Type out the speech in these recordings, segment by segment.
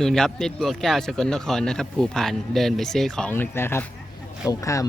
นู่นครับนิดบัวแก้วสกลนครนะครับภูพานเดินไปซื้อของนึกนะครับ ตรงข้าม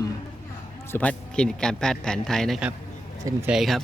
สุพัฒน์คลินิกการแพทย์แผนไทยนะครับ เช่นเคยครับ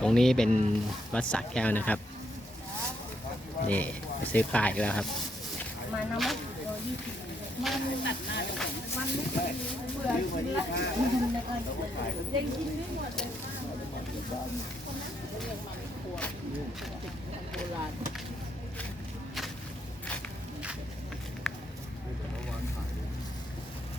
ตรงนี้เป็นวัดสักแก้วนะครับ นี่ไปซื้อปลาอีกแล้วครับมันเอาไหมมั บ้าน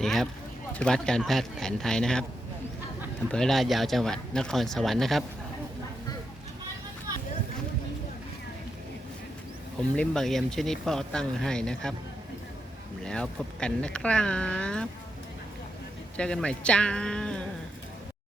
นี่ครับชวัดการแพทย์แผนไทยนะครับอำเภอลาดยาวจังหวัดนครสวรรค์นะครับ ผมลิมบางเอี่ยมชื่อนี้พ่อตั้งให้นะครับ แล้วพบกันนะครับ เจอกันใหม่จ้า